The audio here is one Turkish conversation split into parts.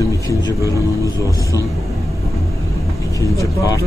bizim ikinci bölümümüz olsun. İkinci part.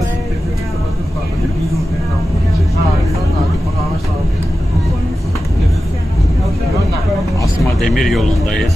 Asma Demir yolundayız.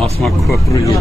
Asma Köprü gibi. Aa.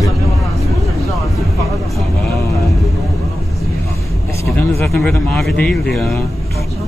Eskiden de zaten böyle mavi değildi ya.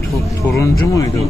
Tu- turuncu muydu?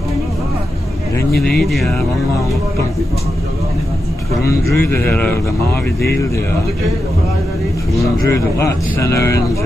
Rengi neydi ya? Vallahi unuttum. Turuncuydu herhalde. Mavi değildi ya. Turuncuydu kaç sene önce.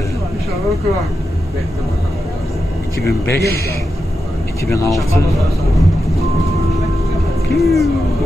2005 2006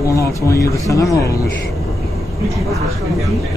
16-17 sene mi olmuş?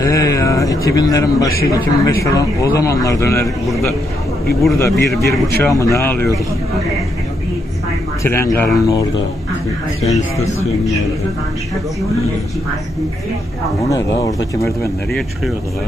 Ee ya 2000'lerin başı 2005 falan o zamanlar dönerdik burada. Bir burada bir bir buçuğa mı ne alıyorduk? Tren garının orada. Tren. O ne la oradaki merdiven nereye çıkıyordu la?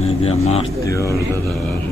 Ne diye Mart diyor orada da var.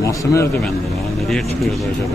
Nasıl merdivendi la? Nereye çıkıyordu acaba?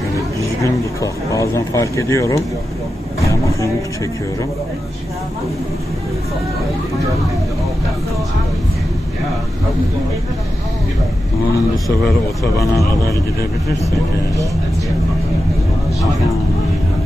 Şöyle düzgün kalk. Bazen fark ediyorum. Yamuk yumuk çekiyorum. Onun bu sefer otobana kadar gidebilirsek ya.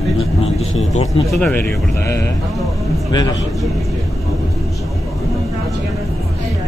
Yönetmen Düsseldorf. Dortmund'u da veriyor burada. He. Verir.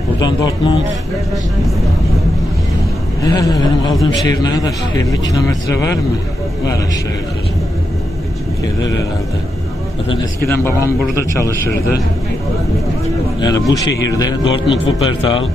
Buradan Dortmund Herhalde benim kaldığım şehir ne kadar? 50 kilometre var mı? Var aşağı yukarı. Gelir herhalde. Zaten eskiden babam burada çalışırdı. Yani bu şehirde Dortmund Wuppertal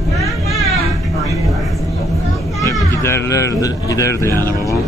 hep giderlerdi, giderdi yani babam.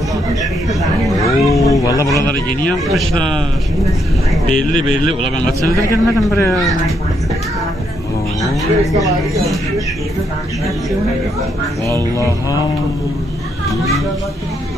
Oo, vallahi buraları yeni yapmışlar. Belli belli. Ula ben kaç senedir gelmedim buraya. Oo. Vallahi.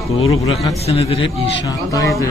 Doğru bura kaç senedir hep inşaattaydı.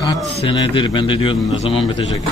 Kaç senedir ben de diyordum ne zaman bitecek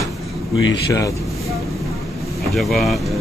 bu inşaat. Acaba e,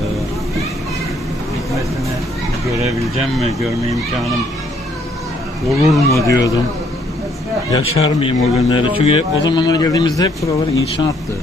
bitmesini görebileceğim mi, görme imkanım olur mu diyordum. Yaşar mıyım o günleri? Çünkü o zamanlar geldiğimizde hep buralar inşaattı.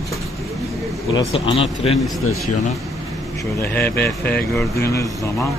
Burası ana tren istasyonu. Şöyle HBF gördüğünüz zaman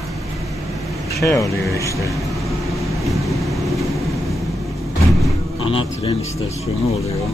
şey oluyor işte. Ana tren istasyonu oluyor.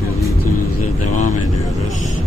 Görüntümüze devam ediyoruz.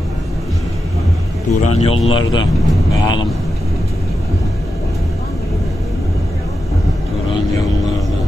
Duran yollarda. Bakalım. Duran yollarda.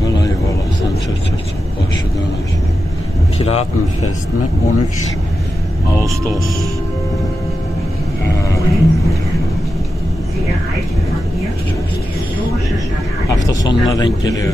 Kolay sen çır çır çır. Başı döner. Fest mi? 13 Ağustos. Hafta sonuna denk geliyor.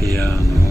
Piano.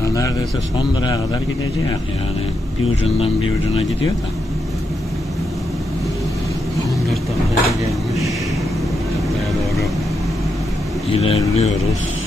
Ya neredeyse son liraya kadar gidecek yani. Bir ucundan bir ucuna gidiyor da. 14 dakikaya gelmiş. Dakikaya doğru ilerliyoruz.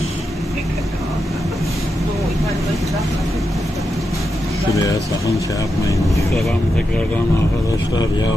Şuraya sakın şey yapmayın. Selam tekrardan arkadaşlar ya.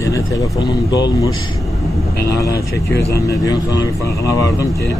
Yine telefonum dolmuş. Ben hala çekiyor zannediyorum. Sonra bir farkına vardım ki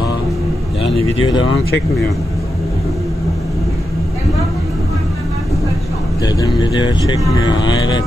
aa, yani video devam çekmiyor. Dedim video çekmiyor hayret.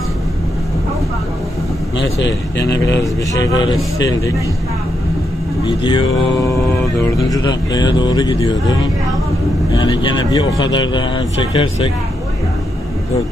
Neyse yine biraz bir şeyleri sildik. Video dördüncü dakikaya doğru gidiyordu. Yani gene bir o kadar daha çekersek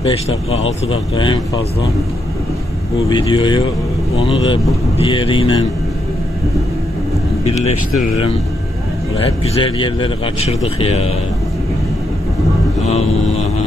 4-5 dakika 6 dakika en fazla bu videoyu onu da bu diğeriyle birleştiririm. Ulan hep güzel yerleri kaçırdık ya. Allah'a.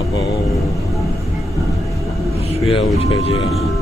Abo. Suya uçacağız.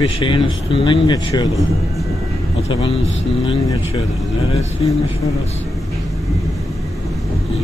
Bir şeyin üstünden geçiyorduk. Otobanın üstünden geçiyorduk. Neresiymiş orası?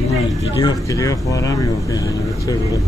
Ama gidiyor gidiyor varamıyor yani bir türlü.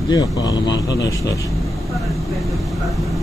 Gidiyor bakalım arkadaşlar.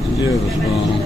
Gidiyoruz bakalım.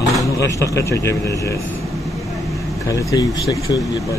Ama bunu kaç dakika çekebileceğiz? Kalite yüksek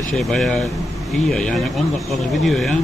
şey bayağı iyi ya. Yani 10 dakikalık video ya.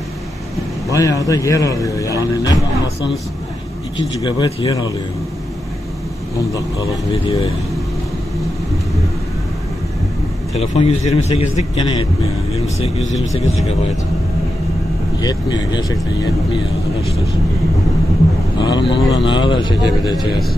Bayağı da yer alıyor. Yani nereden baksanız 2 GB yer alıyor. 10 dakikalık video ya. Telefon 128'lik gene yetmiyor. 28, 128 GB. Yetmiyor. Gerçekten yetmiyor arkadaşlar. Bakalım bunu da ne kadar çekebileceğiz.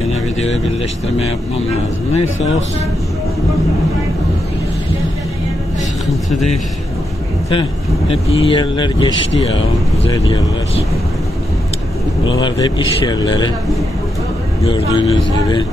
Yine videoyu birleştirme yapmam lazım. Neyse olsun. Sıkıntı değil. De, hep iyi yerler geçti ya. Güzel yerler. Buralarda hep iş yerleri. Gördüğünüz gibi.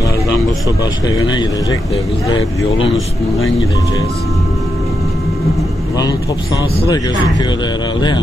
Birazdan bu su başka yöne gidecek de biz de hep yolun üstünden gideceğiz. Buranın top sahası da gözüküyordu herhalde ya.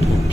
Top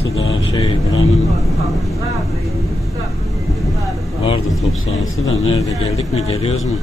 sahası da şey buranın vardı top sahası da nerede geldik mi geliyoruz mu?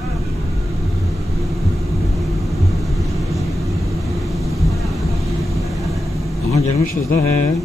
Aha gelmişiz de he.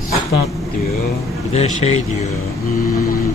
Stat diyor. Bir de şey diyor. Hmm,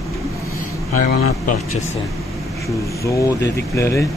hayvanat bahçesi. Şu zoo dedikleri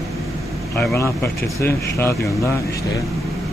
hayvanat bahçesi stadyumda işte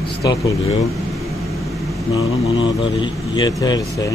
stat oluyor. Ona da yeterse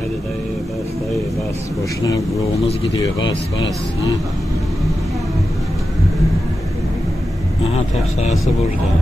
Hadi dayı bas dayı bas. Boşuna bloğumuz gidiyor bas bas. Ha. Aha top sahası burada. Ha.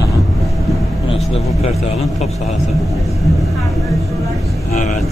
Aha. Burası da bu Pertal'ın top sahası. Evet.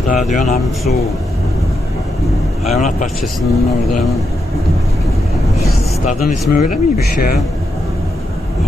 Stadion Amtsu. Hayvanat bahçesinin orada. Stadın ismi öyle miymiş ya?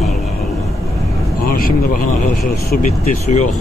Allah Allah. Aha şimdi bakın arkadaşlar su bitti su yok.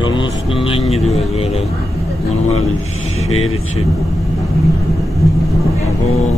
Yolun üstünden gidiyoruz böyle. Normal şehir içi. Abo.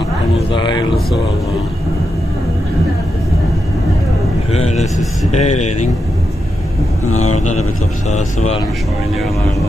Aklımızda hayırlısı vallahi. Şöyle siz seyredin. Orada da bir top sahası varmış oynuyorlardı.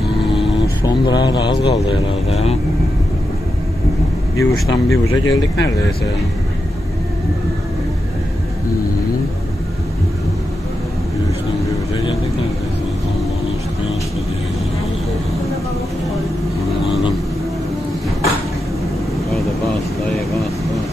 Hmm, son durağa da az kaldı herhalde ya. Bir uçtan bir uca geldik neredeyse. Hmm. Bir uçtan bir uca geldik neredeyse. Allah'ın üstüne diye. Anladım. Hadi bas dayı bas bas.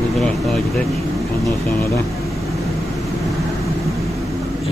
Bir durak daha gidelim. Ondan sonra da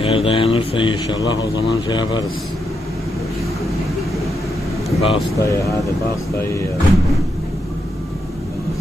eğer dayanırsa inşallah o zaman şey yaparız. Bas dayı hadi bas dayı ya. Bas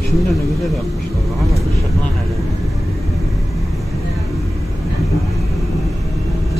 içinde ne güzel yapmışlar. Ama ışıklar ne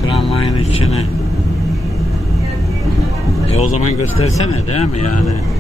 Tramvayın içine. E o zaman göstersene değil mi yani?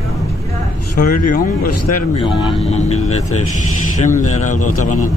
Söylüyorsun göstermiyorsun ama millete. Şimdi herhalde otobanın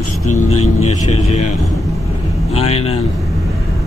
üstünden geçecek. Aynen.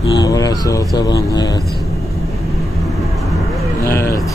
Ha, burası otoban evet. Evet.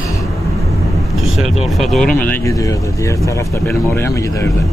Düsseldorf'a doğru mu ne gidiyordu? Diğer tarafta benim oraya mı giderdi?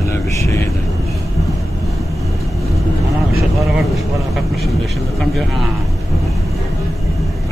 Öyle bir şeydi. Ana ışıkları var, ışıkları kapatmışım da şimdi tam aa.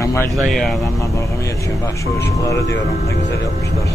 Tramvaycıda ya adamla dalga geçiyor? Bak şu ışıkları diyorum, ne güzel yapmışlar.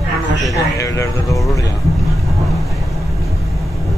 Böyle Hammerstein. evlerde de olur ya.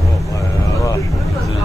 O bayağı var. Güzel.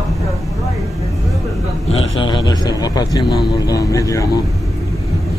Evet arkadaşlar kapatayım ben buradan videomu.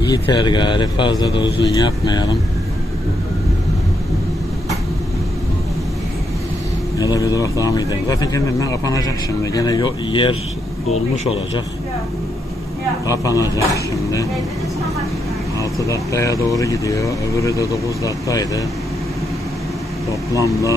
Yeter gari fazla da uzun yapmayalım. Ya da bir durak daha mı gidelim? Zaten kendinden kapanacak şimdi. Gene yer dolmuş olacak. Kapanacak şimdi. 6 dakikaya doğru gidiyor. Öbürü de 9 dakikaydı. Toplamda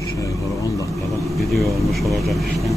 şey yukarı 10 dakikalık video olmuş olacak işte.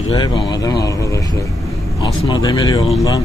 Acayip ama değil mi arkadaşlar? Asma Demir yolundan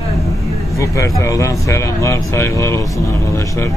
Wuppertal'dan selamlar, saygılar olsun arkadaşlar.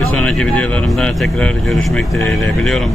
Bir sonraki videolarımda tekrar görüşmek dileğiyle. Biliyorum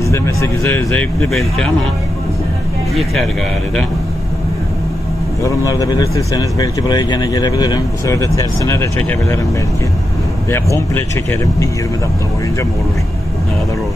izlemesi güzel, zevkli belki ama yeter galiba. Yorumlarda belirtirseniz belki buraya gene gelebilirim. Bu sefer de tersine de çekebilirim belki. Veya komple çekerim. Bir 20 dakika boyunca mı olur? Ne kadar olur?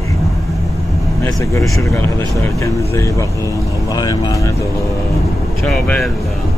Neyse görüşürüz arkadaşlar. Kendinize iyi bakın. Allah'a emanet olun. Ciao bella.